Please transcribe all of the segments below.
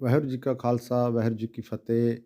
ਵਾਹਿਗੁਰੂ ਜੀ ਕਾ ਖਾਲਸਾ ਵਾਹਿਗੁਰੂ ਜੀ ਕੀ ਫਤਿਹ।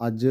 ਅੱਜ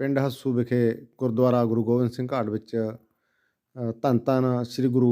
ਪਿੰਡ ਹੱਸੂ ਵਿਖੇ ਗੁਰਦੁਆਰਾ ਗੁਰੂ ਗੋਬਿੰਦ ਸਿੰਘ ਘਾਟ ਵਿੱਚ ਅ, ਧੰਨ ਧੰਨ ਸ੍ਰੀ ਗੁਰੂ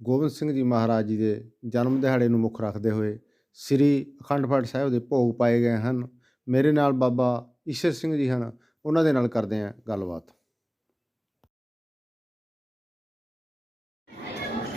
ਗੋਬਿੰਦ ਸਿੰਘ ਜੀ ਮਹਾਰਾਜ ਜੀ ਦੇ ਜਨਮ ਦਿਹਾੜੇ ਨੂੰ ਮੁੱਖ ਰੱਖਦੇ ਹੋਏ ਸ੍ਰੀ ਅਖੰਡ ਪਾਠ ਸਾਹਿਬ ਦੇ ਭੋਗ ਪਾਏ ਗਏ ਹਨ। ਮੇਰੇ ਨਾਲ ਬਾਬਾ ਈਸ਼ਰ ਸਿੰਘ ਜੀ ਹਨ ਉਹਨਾਂ ਦੇ ਨਾਲ ਕਰਦੇ ਹਾਂ ਗੱਲਬਾਤ।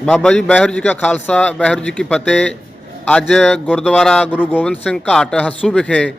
ਬਾਬਾ ਜੀ ਵਾਹਿਗੁਰੂ ਜੀ ਕਾ ਖਾਲਸਾ ਵਾਹਿਗੁਰੂ ਜੀ ਕੀ ਫਤਿਹ। ਅੱਜ ਗੁਰਦੁਆਰਾ ਗੁਰੂ ਗੋਬਿੰਦ ਸਿੰਘ ਘਾਟ ਹੱਸੂ ਵਿਖੇ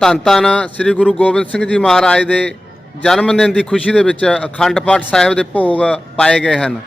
ਧੰਨ ਧੰਨ ਸ੍ਰੀ ਗੁਰੂ ਗੋਬਿੰਦ ਸਿੰਘ ਜੀ ਮਹਾਰਾਜ ਦੇ ਜਨਮ ਦਿਨ ਦੀ ਖੁਸ਼ੀ ਦੇ ਵਿੱਚ ਅਖੰਡ ਪਾਠ ਸਾਹਿਬ ਦੇ ਭੋਗ ਪਾਏ ਗਏ ਹਨ।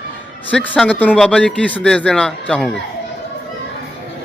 ਸਿੱਖ ਸੰਗਤ ਨੂੰ ਬਾਬਾ ਜੀ ਕੀ ਸੰਦੇਸ਼ ਦੇਣਾ ਚਾਹੋਗੇ?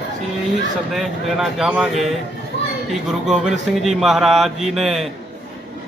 ਅਸੀਂ ਸੰਦੇਸ਼ ਦੇਣਾ ਚਾਹਾਂਗੇ ਕਿ ਗੁਰੂ ਗੋਬਿੰਦ ਸਿੰਘ ਜੀ ਮਹਾਰਾਜ ਜੀ ਨੇ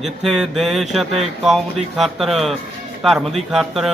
ਜਿੱਥੇ ਦੇਸ਼ ਅਤੇ ਕੌਮ ਦੀ ਖਾਤਰ, ਧਰਮ ਦੀ ਖਾਤਰ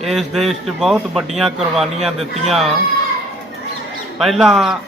ਇਸ ਦੇਸ਼ 'ਚ ਬਹੁਤ ਵੱਡੀਆਂ ਕੁਰਬਾਨੀਆਂ ਦਿੱਤੀਆਂ ਪਹਿਲਾਂ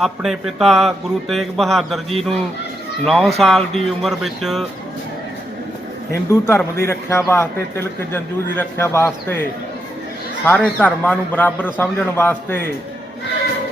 ਆਪਣੇ ਪਿਤਾ ਗੁਰੂ ਤੇਗ ਬਹਾਦਰ ਜੀ ਨੂੰ 9 ਸਾਲ ਦੀ ਉਮਰ ਵਿੱਚ ਹਿੰਦੂ ਧਰਮ ਦੀ ਰੱਖਿਆ ਵਾਸਤੇ, ਤਿਲਕ ਜੰਜੂ ਦੀ ਰੱਖਿਆ ਵਾਸਤੇ, ਸਾਰੇ ਧਰਮਾਂ ਨੂੰ ਬਰਾਬਰ ਸਮਝਣ ਵਾਸਤੇ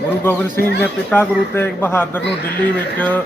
ਗੁਰੂ ਗੋਬਿੰਦ ਸਿੰਘ ਜੀ ਨੇ ਪਿਤਾ ਗੁਰੂ ਤੇਗ ਬਹਾਦਰ ਨੂੰ ਦਿੱਲੀ ਵਿੱਚ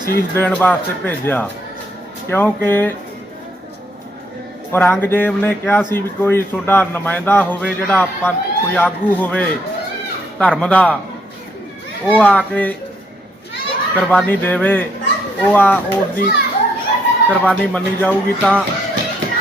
ਸੀਸ ਦੇਣ ਵਾਸਤੇ ਭੇਜਿਆ। ਕਿਉਂਕਿ ਔਰੰਗਜ਼ੇਬ ਨੇ ਕਿਹਾ ਸੀ ਵੀ ਕੋਈ ਤੁਹਾਡਾ ਨੁਮਾਇੰਦਾ ਹੋਵੇ, ਜਿਹੜਾ ਆਪਾਂ, ਕੋਈ ਆਗੂ ਹੋਵੇ ਧਰਮ ਦਾ ਉਹ ਆ ਕੇ ਕੁਰਬਾਨੀ ਦੇਵੇ, ਉਹ ਆ ਉਸ ਦੀ ਕੁਰਬਾਨੀ ਮੰਨੀ ਜਾਊਗੀ ਤਾਂ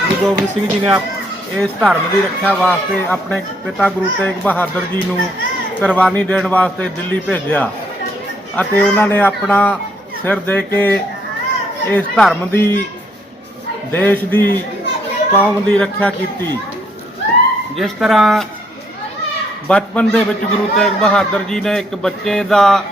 ਗੁਰੂ ਗੋਬਿੰਦ ਸਿੰਘ ਜੀ ਨੇ ਆਪ- ਇਸ ਧਰਮ ਦੀ ਰੱਖਿਆ ਵਾਸਤੇ ਆਪਣੇ ਪਿਤਾ ਗੁਰੂ ਤੇਗ ਬਹਾਦਰ ਜੀ ਨੂੰ ਕੁਰਬਾਨੀ ਦੇਣ ਵਾਸਤੇ ਦਿੱਲੀ ਭੇਜਿਆ ਅਤੇ ਉਹਨਾਂ ਨੇ ਆਪਣਾ ਸਿਰ ਦੇ ਕੇ ਇਸ ਧਰਮ ਦੀ, ਦੇਸ਼ ਦੀ ਕੌਮ ਦੀ ਰੱਖਿਆ ਕੀਤੀ। ਜਿਸ ਤਰ੍ਹਾਂ ਬਚਪਨ ਦੇ ਵਿੱਚ ਗੁਰੂ ਤੇਗ ਬਹਾਦਰ ਜੀ ਨੇ ਇੱਕ ਬੱਚੇ ਦਾ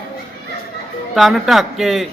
ਤਨ ਢੱਕ ਕੇ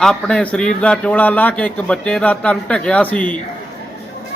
ਆਪਣੇ ਸਰੀਰ ਦਾ ਚੋਲਾ ਲਾ ਕੇ ਇੱਕ ਬੱਚੇ ਦਾ ਤਨ ਢਕਿਆ ਸੀ।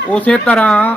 ਉਸੇ ਤਰ੍ਹਾਂ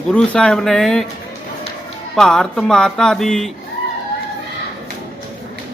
ਗੁਰੂ ਸਾਹਿਬ ਨੇ ਭਾਰਤ ਮਾਤਾ ਦੀ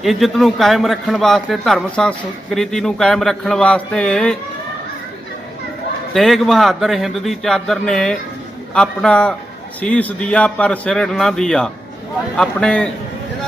ਇੱਜ਼ਤ ਨੂੰ ਕਾਇਮ ਰੱਖਣ ਵਾਸਤੇ, ਧਰਮ ਸੰਸਕ੍ਰਿਤੀ ਨੂੰ ਕਾਇਮ ਰੱਖਣ ਵਾਸਤੇ ਤੇਗ ਬਹਾਦਰ ਹਿੰਦ ਦੀ ਚਾਦਰ ਨੇ ਆਪਣਾ ਸੀਸ ਦਿਆ ਪਰ ਸਿਰ ਨਾ ਦਿਆ। ਆਪਣੇ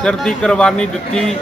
ਸਿਰ ਦੀ ਕੁਰਬਾਨੀ ਦਿੱਤੀ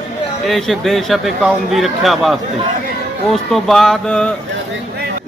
ਇਸ ਦੇਸ਼ ਅਤੇ ਕੌਮ ਦੀ ਰੱਖਿਆ ਵਾਸਤੇ। ਉਸ ਤੋਂ ਬਾਅਦ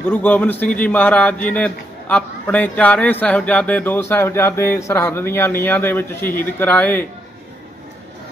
ਗੁਰੂ ਗੋਬਿੰਦ ਸਿੰਘ ਜੀ ਮਹਾਰਾਜ ਜੀ ਨੇ ਆਪਣੇ ਚਾਰੇ ਸਾਹਿਬਜ਼ਾਦੇ, ਦੋ ਸਾਹਿਬਜ਼ਾਦੇ ਸਰਹੰਦ ਦੀਆਂ ਨੀਹਾਂ ਦੇ ਵਿੱਚ ਸ਼ਹੀਦ ਕਰਾਏ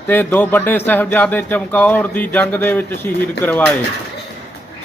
ਤੇ ਦੋ ਵੱਡੇ ਸਾਹਿਬਜ਼ਾਦੇ ਚਮਕੌਰ ਦੀ ਜੰਗ ਦੇ ਵਿੱਚ ਸ਼ਹੀਦ ਕਰਵਾਏ।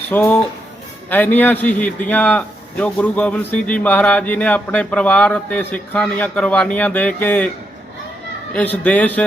ਸੋ ਐਨੀਆਂ ਸ਼ਹੀਦੀਆਂ ਜੋ ਗੁਰੂ ਗੋਬਿੰਦ ਸਿੰਘ ਜੀ ਮਹਾਰਾਜ ਜੀ ਨੇ ਆਪਣੇ ਪਰਿਵਾਰ ਅਤੇ ਸਿੱਖਾਂ ਦੀਆਂ ਕੁਰਬਾਨੀਆਂ ਦੇ ਕੇ ਇਸ ਦੇਸ਼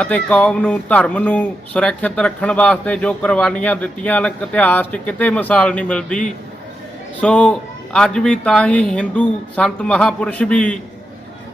ਅਤੇ ਕੌਮ ਨੂੰ, ਧਰਮ ਨੂੰ ਸੁਰੱਖਿਅਤ ਰੱਖਣ ਵਾਸਤੇ ਜੋ ਕੁਰਬਾਨੀਆਂ ਦਿੱਤੀਆਂ ਹਨ ਇਤਿਹਾਸ 'ਚ ਕਿਤੇ ਮਿਸਾਲ ਨਹੀਂ ਮਿਲਦੀ। ਸੋ ਅੱਜ ਵੀ ਤਾਂ ਹੀ ਹਿੰਦੂ ਸੰਤ ਮਹਾਪੁਰਸ਼ ਵੀ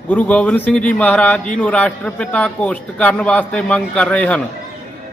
ਗੁਰੂ ਗੋਬਿੰਦ ਸਿੰਘ ਜੀ ਮਹਾਰਾਜ ਜੀ ਨੂੰ ਰਾਸ਼ਟਰਪਿਤਾ ਘੋਸ਼ਿਤ ਕਰਨ ਵਾਸਤੇ ਮੰਗ ਕਰ ਰਹੇ ਹਨ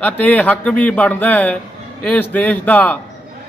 ਅਤੇ ਇਹ ਹੱਕ ਵੀ ਬਣਦਾ ਹੈ, ਇਸ ਦੇਸ਼ ਦਾ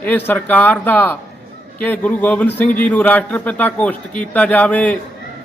ਇਹ ਸਰਕਾਰ ਦਾ ਕਿ ਗੁਰੂ ਗੋਬਿੰਦ ਸਿੰਘ ਜੀ ਨੂੰ ਰਾਸ਼ਟਰਪਿਤਾ ਘੋਸ਼ਿਤ ਕੀਤਾ ਜਾਵੇ,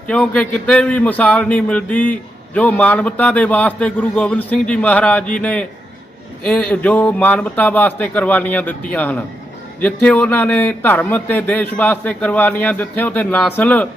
ਕਿਉਂਕਿ ਕਿਤੇ ਵੀ ਮਿਸਾਲ ਨਹੀਂ ਮਿਲਦੀ ਜੋ ਮਾਨਵਤਾ ਦੇ ਵਾਸਤੇ ਗੁਰੂ ਗੋਬਿੰਦ ਸਿੰਘ ਜੀ ਮਹਾਰਾਜ ਜੀ ਨੇ ਇਹ ਜੋ ਮਾਨਵਤਾ ਵਾਸਤੇ ਕੁਰਬਾਨੀਆਂ ਦਿੱਤੀਆਂ ਹਨ, ਜਿੱਥੇ ਉਹਨਾਂ ਨੇ ਧਰਮ ਤੇ ਦੇਸ਼ ਵਾਸਤੇ ਕੁਰਬਾਨੀਆਂ ਦਿੱਤੀਆਂ, ਉਥੇ ਨਸਲ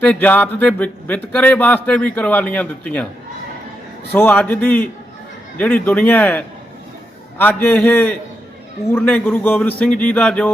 ਤੇ ਜਾਤ ਦੇ ਵਿ- ਵਿਤਕਰੇ ਵਾਸਤੇ ਵੀ ਕੁਰਬਾਨੀਆਂ ਦਿੱਤੀਆਂ। ਸੋ ਅੱਜ ਦੀ ਜਿਹੜੀ ਦੁਨੀਆ ਹੈ, ਅੱਜ ਇਹ ਪੂਰਨੇ ਗੁਰੂ ਗੋਬਿੰਦ ਸਿੰਘ ਜੀ ਦਾ ਜੋ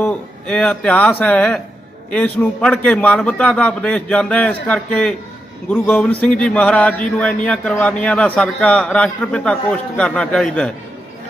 ਇਹ ਇਤਿਹਾਸ ਹੈ, ਇਸ ਨੂੰ ਪੜ੍ਹ ਕੇ ਮਾਨਵਤਾ ਦਾ ਉਪਦੇਸ਼ ਜਾਂਦਾ ਹੈ। ਇਸ ਕਰਕੇ ਗੁਰੂ ਗੋਬਿੰਦ ਸਿੰਘ ਜੀ ਮਹਾਰਾਜ ਜੀ ਨੂੰ ਇੰਨੀਆਂ ਕੁਰਬਾਨੀਆਂ ਦਾ ਸਦਕਾ ਰਾਸ਼ਟਰਪਿਤਾ ਘੋਸ਼ਿਤ ਕਰਨਾ ਚਾਹੀਦਾ ਹੈ।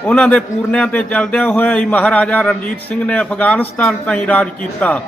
ਉਹਨਾਂ ਦੇ ਪੂਰਨਿਆਂ ਤੇ ਚੱਲਦਿਆਂ ਹੋਇਆ ਹੀ ਮਹਾਰਾਜਾ ਰਣਜੀਤ ਸਿੰਘ ਨੇ ਅਫਗਾਨਿਸਤਾਨ ਤਾਈਂ ਰਾਜ ਕੀਤਾ।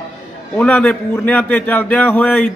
ਉਹਨਾਂ ਦੇ ਪੂਰਨਿਆਂ ਤੇ ਚੱਲਦਿਆਂ ਹੋਇਆ ਹੀ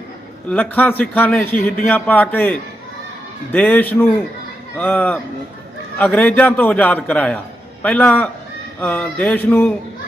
ਲੱਖਾਂ ਸਿੱਖਾਂ ਨੇ ਸ਼ਹੀਦੀਆਂ ਪਾ ਕੇ ਦੇਸ਼ ਨੂੰ ਅੰਗਰੇਜ਼ਾਂ ਤੋਂ ਆਜ਼ਾਦ ਕਰਾਇਆ। ਪਹਿਲਾਂ ਦੇਸ਼ ਨੂੰ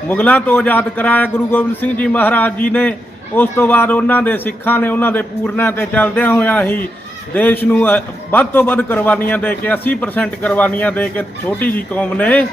ਮੁਗਲਾਂ ਤੋਂ ਆਜ਼ਾਦ ਕਰਾਇਆ ਗੁਰੂ ਗੋਬਿੰਦ ਸਿੰਘ ਜੀ ਮਹਾਰਾਜ ਜੀ ਨੇ, ਉਸ ਤੋਂ ਬਾਅਦ ਉਹਨਾਂ ਦੇ ਸਿੱਖਾਂ ਨੇ ਉਹਨਾਂ ਦੇ ਪੂਰਨਿਆਂ ਤੇ ਚੱਲਦਿਆਂ ਹੋਇਆਂ ਹੀ ਦੇਸ਼ ਨੂੰ ਵੱਧ ਤੋਂ ਵੱਧ ਕੁਰਬਾਨੀਆਂ ਦੇ ਕੇ 80% ਕੁਰਬਾਨੀਆਂ ਦੇ ਕੇ ਛੋਟੀ ਜੀ ਕੌਮ ਨੇ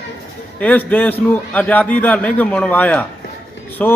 ਇਸ ਦੇਸ਼ ਨੂੰ ਆਜ਼ਾਦੀ ਦਾ ਨਿਗ ਮਣਵਾਇਆ। ਸੋ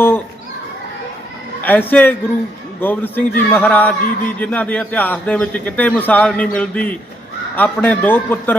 ਐਸੇ ਗੁਰੂ ਗੋਬਿੰਦ ਸਿੰਘ ਜੀ ਮਹਾਰਾਜ ਜੀ ਦੀ, ਜਿਨ੍ਹਾਂ ਦੇ ਇਤਿਹਾਸ ਦੇ ਵਿੱਚ ਕਿਤੇ ਮਿਸਾਲ ਨਹੀਂ ਮਿਲਦੀ, ਆਪਣੇ ਦੋ ਪੁੱਤਰ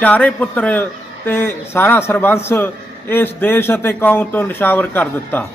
ਚਾਰੇ ਪੁੱਤਰ ਤੇ ਸਾਰਾ ਸਰਬੰਸ ਇਸ ਦੇਸ਼ ਅਤੇ ਕੌਮ ਤੋਂ ਨਿਸ਼ਾਵਰ ਕਰ ਦਿੱਤਾ।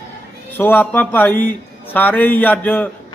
ਸੋ ਆਪਾਂ ਭਾਈ ਸਾਰੇ ਹੀ ਅੱਜ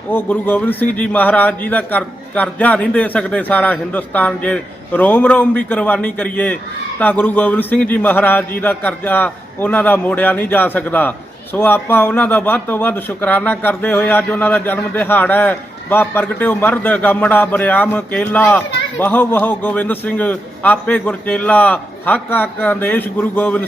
ਉਹ ਗੁਰੂ ਗੋਬਿੰਦ ਸਿੰਘ ਜੀ ਮਹਾਰਾਜ ਜੀ ਦਾ ਕਰਜ਼ਾ ਨਹੀਂ ਦੇ ਸਕਦੇ ਸਾਰਾ ਹਿੰਦੁਸਤਾਨ ਜੇ ਰੋਮ ਰੋਮ ਵੀ ਕੁਰਬਾਨੀ ਕਰੀਏ, ਤਾਂ ਗੁਰੂ ਗੋਬਿੰਦ ਸਿੰਘ ਜੀ ਮਹਾਰਾਜ ਜੀ ਦਾ ਕਰਜ਼ਾ ਉਹਨਾਂ ਦਾ ਮੋੜਿਆ ਨਹੀਂ ਜਾ ਸਕਦਾ। ਸੋ ਆਪਾਂ ਉਹਨਾਂ ਦਾ ਵੱਧ ਤੋਂ ਵੱਧ ਸ਼ੁਕਰਾਨਾ ਕਰਦੇ ਹੋਏ ਅੱਜ ਉਹਨਾਂ ਦਾ ਜਨਮ ਦਿਹਾੜਾ ਹੈ। ਬਾ ਪ੍ਰਗਟਿਓ ਮਰਦ, ਗਮੜਾ, ਬਰਿਆਮ, ਕੇਲਾ ਬਹੁ ਬਹੁ ਗੋਬਿੰਦ ਸਿੰਘ, ਆਪੇ ਗੁਰਚੇਲਾ ਹੱਕ ਹੱਕ ਅੰਦੇਸ਼ ਗੁਰੂ ਗੋਬਿੰਦ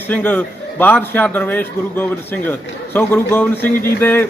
ਸਿੰਘ, ਬਾਦਸ਼ਾਹ ਦਰਵੇਸ਼ ਗੁਰੂ ਗੋਬਿੰਦ ਸਿੰਘ। ਸੋ ਗੁਰੂ ਗੋਬਿੰਦ ਸਿੰਘ ਜੀ ਦੇ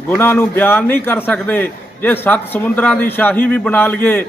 ਗੁਣਾਂ ਨੂੰ ਬਿਆਨ ਨਹੀਂ ਕਰ ਸਕਦੇ, ਜੇ ਸੱਤ ਸਮੁੰਦਰਾਂ ਦੀ ਸ਼ਾਹੀ ਵੀ ਬਣਾ ਲਈਏ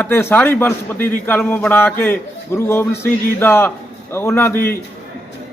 ਅਤੇ ਸਾਰੀ ਬਨਸਪਤੀ ਦੀ ਕਲਮ ਬਣਾ ਕੇ ਗੁਰੂ ਗੋਬਿੰਦ ਸਿੰਘ ਜੀ ਦਾ ਉਹਨਾਂ ਦੀ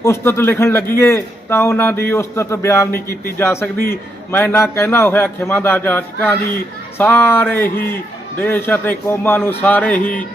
ਉਸਤਤ ਲਿਖਣ ਲੱਗੀਏ, ਤਾਂ ਉਹਨਾਂ ਦੀ ਉਸਤਤ ਬਿਆਨ ਨਹੀਂ ਕੀਤੀ ਜਾ ਸਕਦੀ। ਮੈਂ ਨਾ ਕਹਿਣਾ ਹੋਇਆ ਖਿਮਾ ਦਾ ਜਾਚਕਾਂ ਦੀ, ਸਾਰੇ ਹੀ ਦੇਸ਼ ਅਤੇ ਕੌਮਾਂ ਨੂੰ ਸਾਰੇ ਹੀ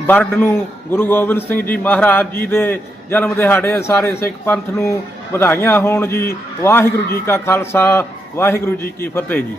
ਬਰਡ ਨੂੰ ਗੁਰੂ ਗੋਬਿੰਦ ਸਿੰਘ ਜੀ ਮਹਾਰਾਜ ਜੀ ਦੇ ਜਨਮ ਦਿਹਾੜੇ ਸਾਰੇ ਸਿੱਖ ਪੰਥ ਨੂੰ ਵਧਾਈਆਂ ਹੋਣ ਜੀ। ਵਾਹਿਗੁਰੂ ਜੀ ਕਾ ਖਾਲਸਾ, ਵਾਹਿਗੁਰੂ ਜੀ ਕੀ ਫਤਿਹ ਜੀ।